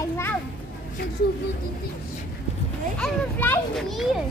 zijn woud. En we blijven hier.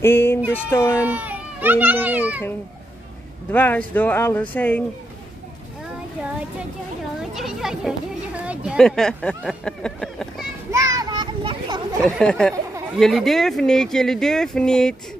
In de storm, in de regen, dwars door alles heen. jullie durven niet, jullie durven niet.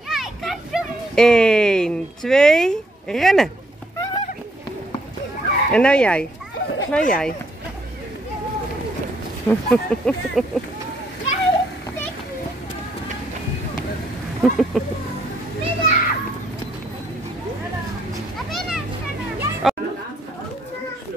Ja, ik kan het niet. 1, 2, rennen. En nou jij. Nou jij.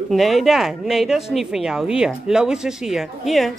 Nee, daar. Nee, dat is niet van jou. Hier. Lois is hier. Hier.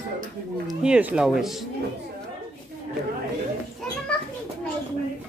Hier is Lois. Mag niet meedoen.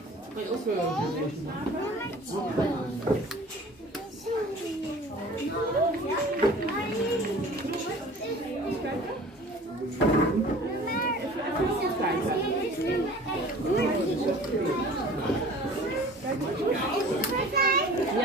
Ja,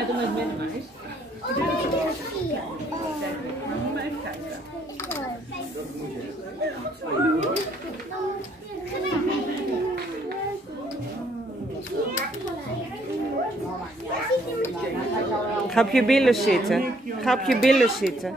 doe het met mij. Ik heb vier. Moet maar even kijken. Ga op je billen zitten. Ga op je billen zitten.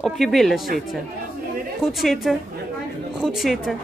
Op je billen zitten. Goed zitten. Goed zitten.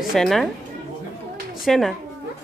Senna. Senna.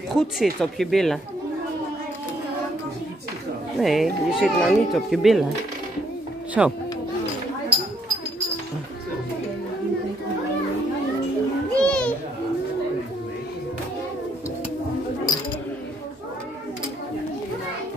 Goed zitten op je billen. Nee, je zit nou niet op je billen. Zo.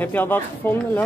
Heb je al wat gevonden, Lo?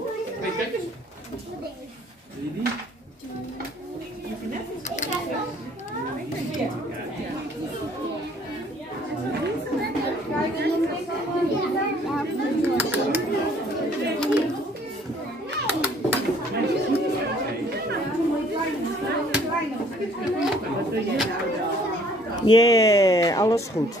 Yeah, alles goed.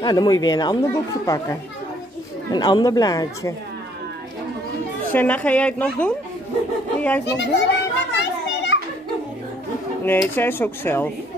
Nou, dan moet je weer een ander boekje pakken. Een ander blaadje. Senna, ga jij het nog doen? Ga jij het nog doen? Nee, zij is ook zelf. Ja.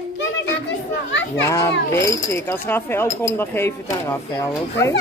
Ja, weet ik. Als Rafael komt, dan geef het aan Rafael, oké?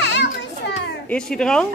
Is hij er al?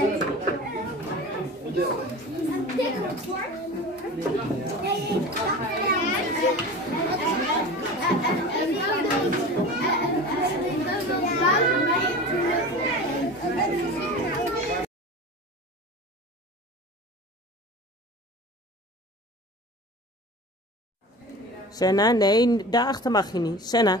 Senna, nee, daarachter mag je niet. Senna.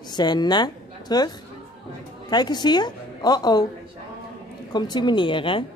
Senna, terug. Kijk eens hier. Oh oh. Komt die meneer, hè?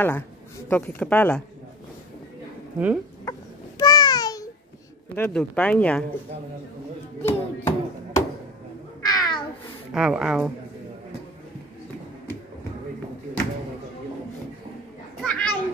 Kapala. Toki kapala. Hm? Pijn. Dat doet pijn, ja. Auw. Auw, auw. Pijn.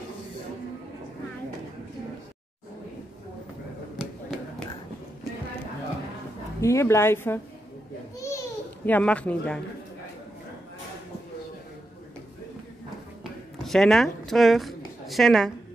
Hier blijven. Ja, mag niet daar. Senna, terug. Senna.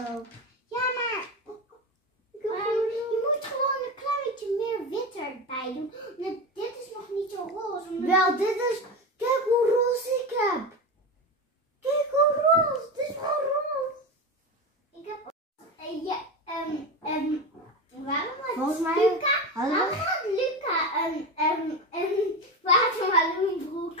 Volgens mij Luca, hadden we... had Luca een, een, een watermeloenbroek?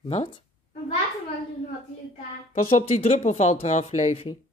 Wat? Een watermeloen had Luca. Pas op, die druppel valt eraf, Levi.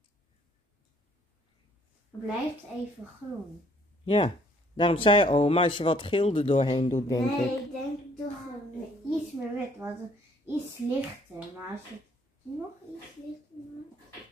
Het blijft even groen. Ja, daarom zei oma, als je wat geel er doorheen doet, denk nee, ik. ik denk toch een- iets meer wit. Want het- iets lichter. Maar als je nog iets lichter maakt...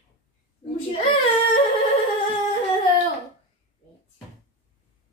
Moest je...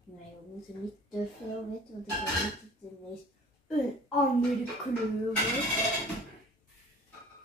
Wit. We moeten niet te veel wit, want ik wil niet dat het ineens een andere kleur wordt.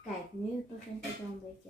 Kijk, nu begint het al een beetje.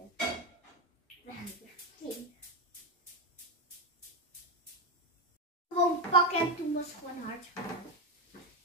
Gewoon pakken en toen was het gewoon hard gaan.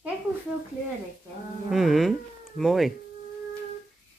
Kijk hoeveel kleuren ik heb. Mhm, mooi.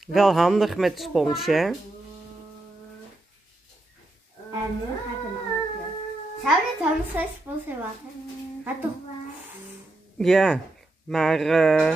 Wel handig met sponsje, hè? En nu ga ik een andere kleur. Zou dit handig zijn, spons en water? Toch. Ja, maar eh,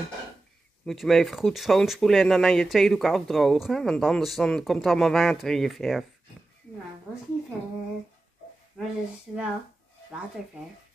moet je hem even goed schoonspoelen en dan aan je theedoek afdrogen. Want anders dan komt allemaal water in je verf. Nou, dat was niet ver. Maar het is wel waterverf.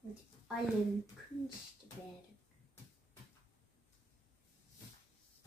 Met allen kunstwerk.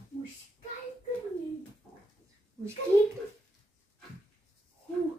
Moest kijken. Moest kijken. Hoe?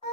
Oh,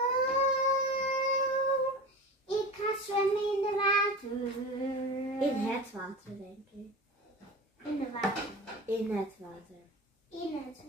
ik ga zwemmen in de water. In het water, denk ik. In de water. In het water. In het.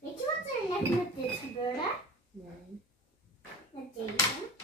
Weet je wat er net met dit gebeurde? Nee. Met deze.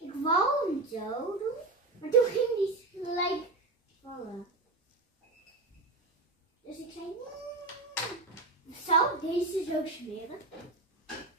Ik wou hem zo doen, maar toen ging die gelijk vallen. Dus ik zei, nee. Zou ik deze zo smeren?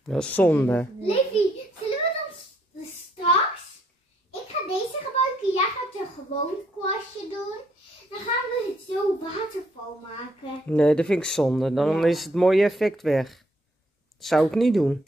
Dat is zonde. Levi, zullen we dan dus straks? Ik ga deze gebruiken, jij gaat een gewoon kwastje doen. Dan gaan we het zo waterval maken. Nee, dat vind ik zonde. Dan is het mooie effect weg. Dat zou ik niet doen.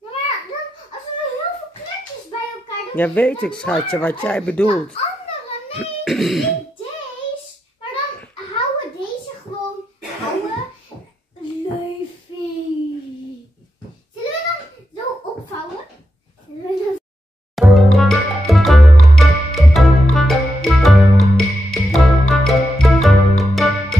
Nou, maar dan, als we heel veel kleurtjes bij elkaar doen. Ja, weet ik, schatje, wat jij bedoelt.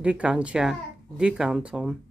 Die kant, ja. Die kant om.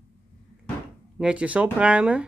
Netjes opruimen.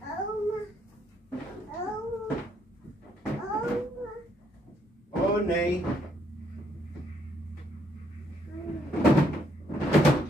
Oma. Oma. Oma. Oh nee.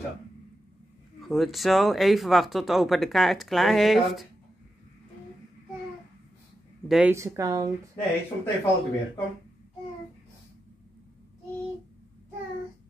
Zo. Goed zo. Even wachten tot opa de kaart klaar Deze heeft. kant. Deze kant. Nee, zometeen valt het weer. Kom.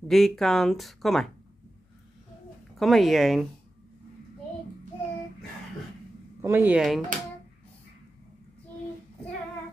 Die kant. Kom maar. Kom maar hierheen. Kom maar hierheen.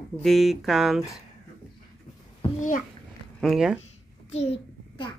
Die kant. Ja, Ja? die daar.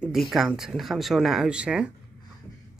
Die kant. En dan gaan we zo naar huis, hè?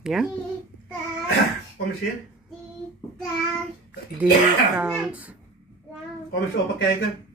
Ja? Kom eens hier. Die daar. Die kant. Kom eens opa kijken.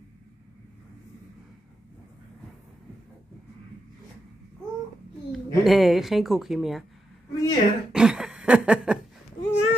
Nee, geen koekje meer. Hier.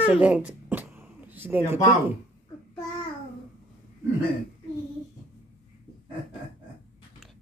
Ze denkt... Ze denkt Ja, een pauw. koekje. Pauw.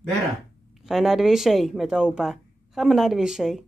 Berra. Ga je naar de wc met opa? Ga maar naar de wc.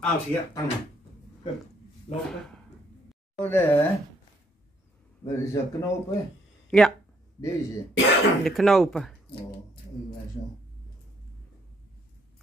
Ah, zie je, tang. Kom, lopen. Oh, daar, hè? Wat is dat knopen? Ja, Deze. de knopen. Oh, zo.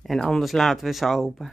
En anders laten we ze open.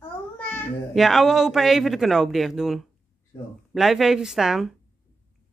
Oma, Ja, Ja, ouwe opa even de knoop dicht doen. Zo. Blijf even staan.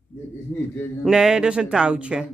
Dit is niet. Dit is een Nee, dat is een touwtje.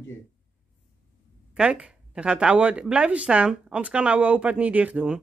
Kijk, dan gaat de ouwe blijven staan. Anders kan ouwe opa het niet dicht doen.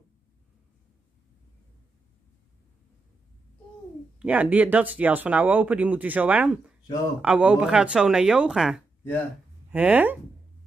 Ja, die, dat is de jas van ouwe opa, die moet hij zo aan. Zo. Ouwe opa mooi. gaat zo naar yoga. Ja. Hè?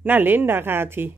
Naar Linda gaat hij.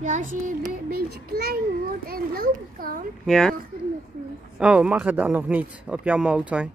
ja, als je een be- beetje klein wordt en lopen kan, Ja? mag het nog niet. Oh, mag het dan nog niet op jouw motor?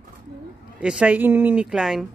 Is zij in mini klein?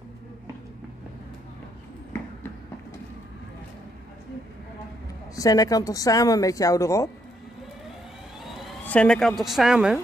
Senna kan toch samen met jou erop? Senna kan toch samen?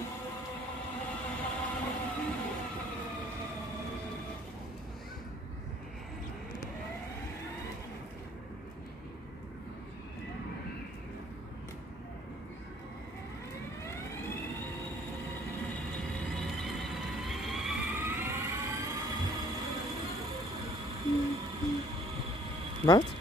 Wat?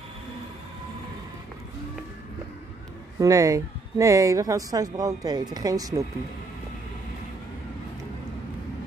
Nee, nee, we gaan straks brood eten, geen snoepie.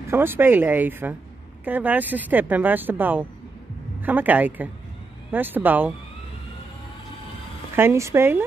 Ga maar spelen even. Kijk, waar is de step en waar is de bal? Ga maar kijken. Waar is de bal? Ga je niet spelen?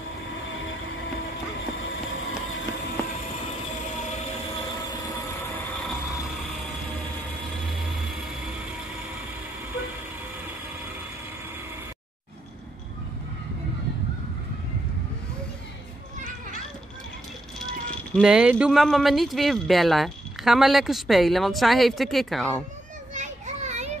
Nee, doe mama maar niet weer bellen. Ga maar lekker spelen, want zij heeft de kikker al. Hij,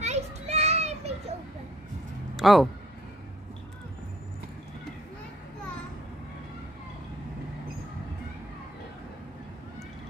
is klein beetje open. Oh,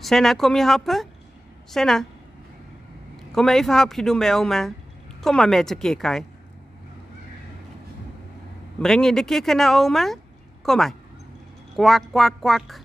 Senna, kom je happen? Senna, kom even een hapje doen bij oma. Kom maar met de kikker. Breng je de kikker naar oma? Kom maar. Kwak, kwak, kwak.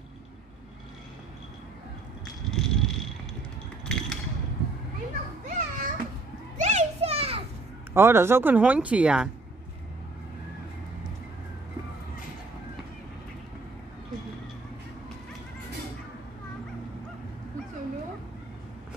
Hij mag wel. Deze. Oh, dat is ook een hondje, ja.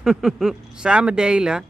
Samen delen.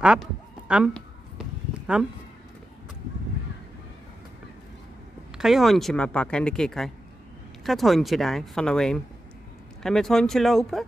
Ap, am, Ga je hondje maar pakken en de kikker. Ga het hondje daar van de Weem. Ga je met het hondje lopen?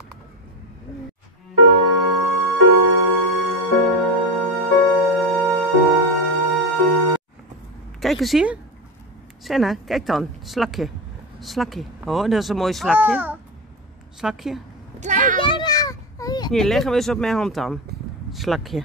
Kijk eens hier. Senna, kijk dan. Slakje. Slakje. Oh, dat is een mooi slakje. Oh, Slakje. Hier, leg hem eens op mijn hand dan. Slakje.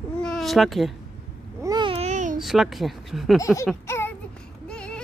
Nee. Slakje. Slakje. ik,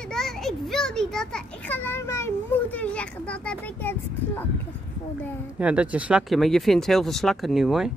eh, ik wil niet dat hij- Ik ga naar mijn moeder zeggen dat heb ik het slakje gevonden. Ja, dat je slakje. Maar je vindt heel veel slakken nu hoor. Je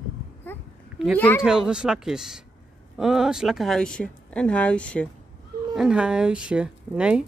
Ja, vindt heel veel slakjes. Oh, slakkenhuisje. Een huisje. Een huisje. Nee?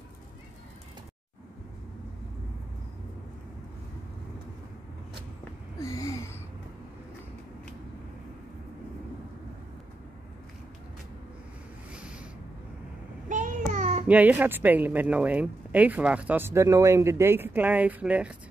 Ja, je gaat spelen met Noëm. Even wachten. Als de Noëm de deken klaar heeft gelegd.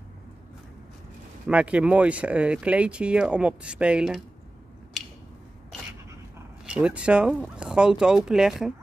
Maak je een mooi eh, kleedje hier om op te spelen. Het zo. Goot openleggen.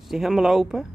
Is die helemaal open?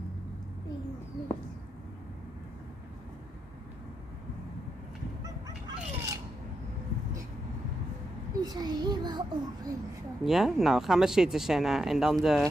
Die zijn helemaal open. Ja? Nou, ga maar zitten, Senna. En dan de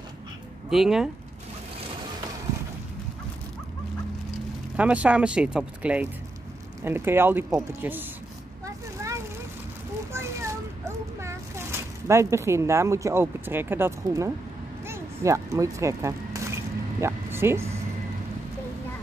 dingen. Ga maar samen zitten op het kleed. En dan kun je al die poppetjes. Wat er waar is, hoe kan je hem openmaken? Bij het begin daar moet je open trekken, dat groene. Links. Ja, moet je trekken. Ja, zie? Ja.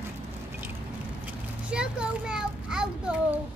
Chocomelk auto.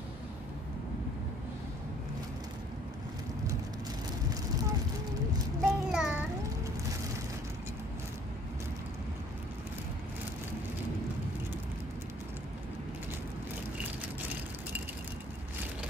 Bella.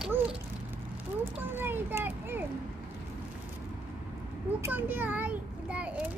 Hoe, hoe kan hij daarin? Hoe kan die hij daarin?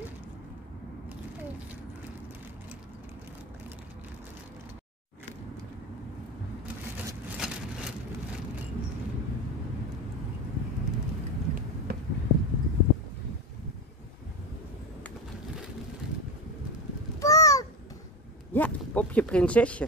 Pop! Popje prinsesje.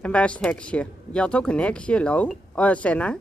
En waar is het heksje? Je had ook een heksje, Lo. Oh, Senna.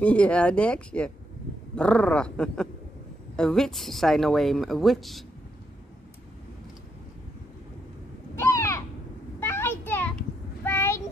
ja, een heksje. Brrr. Een witch, zei Noem. Een witch. Daar! De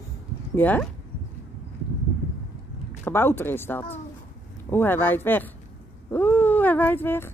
Ja? Kabouter is dat. Oh. Oeh, hij waait weg. Oeh, hij waait weg.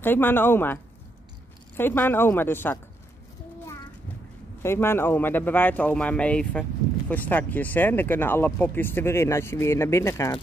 Geef maar aan oma. Geef maar aan oma de zak. Ja. Geef maar aan oma, dan bewaart oma hem even. Voor strakjes, hè. Dan kunnen alle popjes er weer in als je weer naar binnen gaat.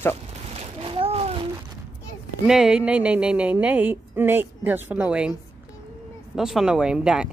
Zo. Nee, nee, nee, nee, nee, nee. Nee, dat is van Noem. Dat is van Noem, daar.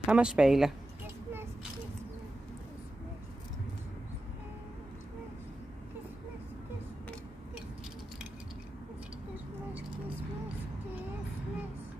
Ga maar spelen. Christmas, Christmas, Christmas, Christmas, Christmas, Christmas.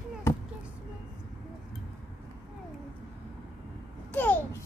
Christmas, Christmas, Christmas.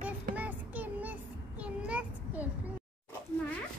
Christmas, Christmas, Christmas, Christmas. Maar,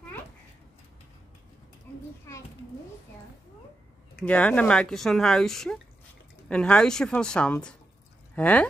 kijk. En die ga ik nu zo doen. Ja, dan maak je zo'n huisje. Een huisje van zand. Hè?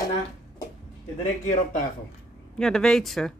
Anna, je drinkt hier op tafel. Ja, dat weet ze.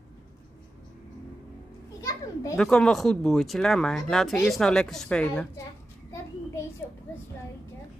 Ik heb een beetje. Dat komt wel goed, boertje. Laat maar. Laten we eerst nou lekker spelen. Ik heb een beetje opgesluiten.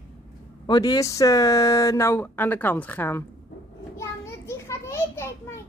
Oh, die is eh, nou aan de kant gegaan. Ja, maar die gaat de hele tijd mijn,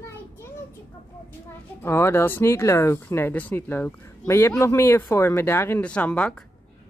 mijn dingetje kapot maken. Oh, dat is niet leuk. Nee, dat is niet leuk. Maar je hebt nog meer vormen daar in de zandbak.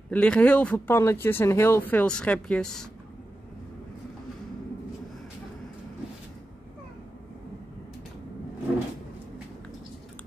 Er liggen heel veel pannetjes en heel veel schepjes.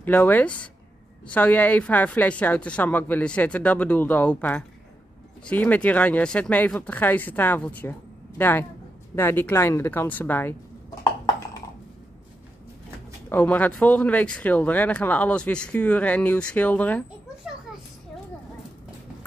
Lois, zou jij even haar flesje uit de zandbak willen zetten? Dat bedoelde opa. Zie je met die ranja? Zet me even op de grijze tafeltje. Daar, daar, die kleine, daar kan ze bij. Oma gaat volgende week schilderen. hè? Dan gaan we alles weer schuren en nieuw schilderen. Ik moet zo gaan schilderen.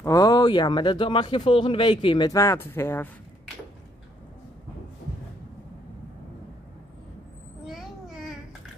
Oh ja, maar dat mag je volgende week weer met waterverf. Nee, nee.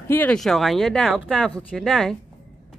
Hier is jouw oranje, daar op tafeltje, daar.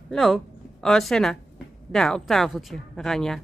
Lo. Oh, Senna. Daar op tafeltje, Ranja.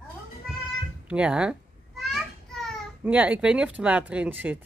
Oma, Ja. water. Ja, ik weet niet of er water in zit.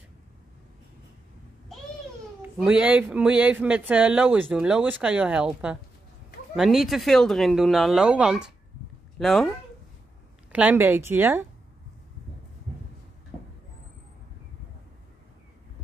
Moet je even, moet je even met eh, Lois doen. Lois kan jou helpen. Maar niet te veel erin doen dan, Lo, want... Lo? Klein beetje, ja?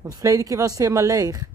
Want verleden keer was het helemaal leeg.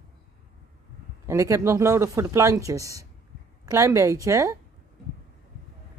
En ik heb nog nodig voor de plantjes. Klein beetje, hè?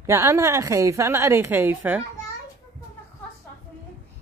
Ja, aan haar geven, aan Adi geven. Maar wel even van de gas af.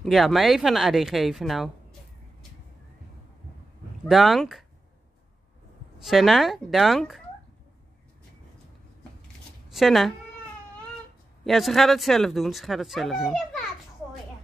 Ja, maar even aan Adi geven nou. Dank. Senna, dank. Senna. Ja, ze gaat het zelf doen. Ze gaat het zelf doen. Je water gooien.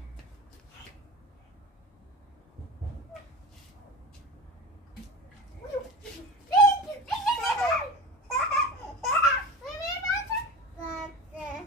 Wil je meer water? Water. Eh,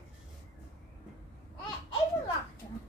Even wachten.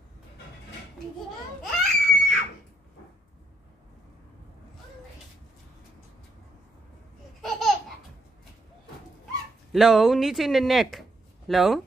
Lo, niet in de nek. Lo, Oké.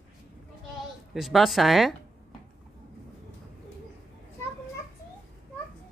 dus Bassa, hè? Chocolatje? Watje?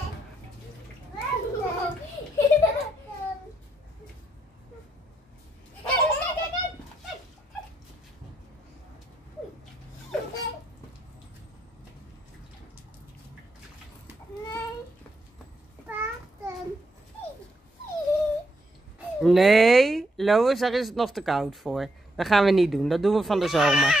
Nee, wachten. Lois, daar is het nog te koud voor. Dat gaan we niet doen. Dat doen we van de zomer.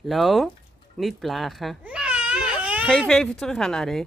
Lo, niet plagen. Geef even terug aan AD.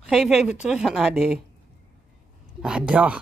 Geef even terug aan AD. Ado.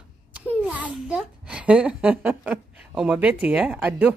Dat. Oma Betty, hè? Ado.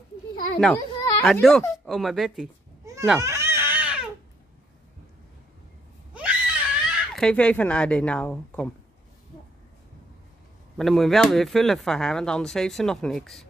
Nou, ado. Oma Betty. Nou. Geef even aan AD nou. Kom. Maar dan moet je wel weer vullen voor haar, want anders heeft ze nog niks.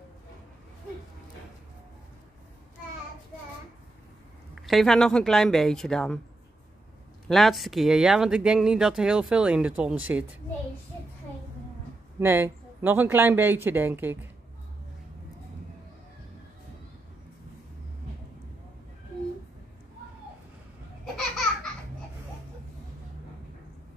Geef haar nog een klein beetje dan. Laatste keer, ja, want ik denk niet dat er heel veel in de ton zit. Nee, er zit geen. Nee, nog een klein beetje denk ik.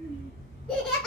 Yeah.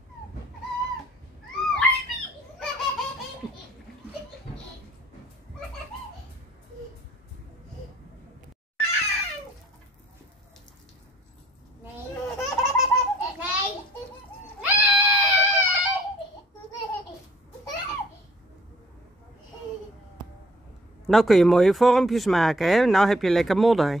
Nou kun je mooie vormpjes maken, hè? Nou heb je lekker modder.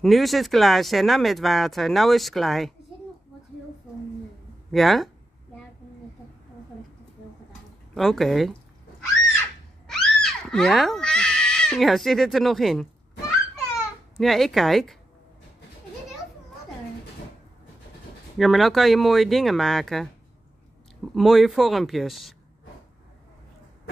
Nu is het klaar, Senna, met water. Nou is het klaar. Er zit nog wat heel veel nu. Ja? Ja, ik heb ongelukkig te veel gedaan. Oké. Ja? Ja, zit het er nog in? Ja, ik kijk. Er zit heel veel modder. Ja, maar nou kan je mooie dingen maken. Mooie vormpjes.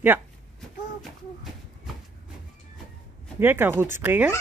Ja, jij kan goed springen.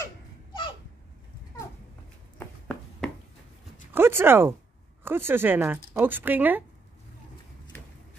Goed zo. Goed zo, Senna. Ook springen.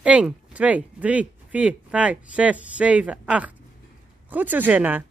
1, 2, 3, 4, 5, 6, 7, 8. Goed zo, Senna.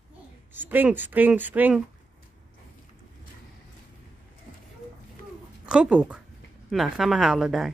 Spring, spring, spring. Goed boek. Nou, ga maar halen daar.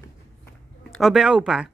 Oh, bij opa.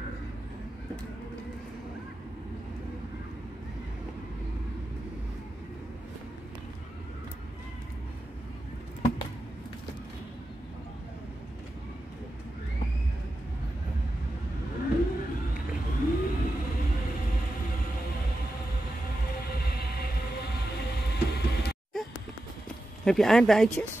Heb je aardbeidjes?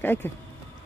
Kijk.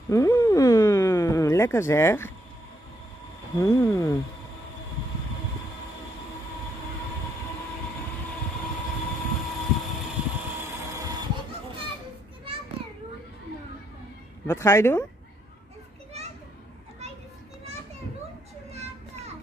Mmm, lekker zeg. Mmm. Wat ga je doen?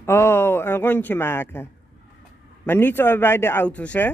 Oh, een rondje maken. Maar niet bij de auto's, hè?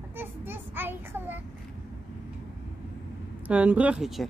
Wat is dit eigenlijk? Een bruggetje.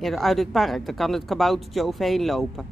Ja, uit het park. Dan kan het kaboutertje overheen lopen.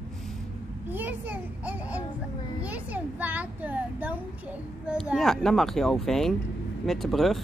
Hier is een, een, een, hier is een waterdampje Ja, daar mag je overheen. Met de brug.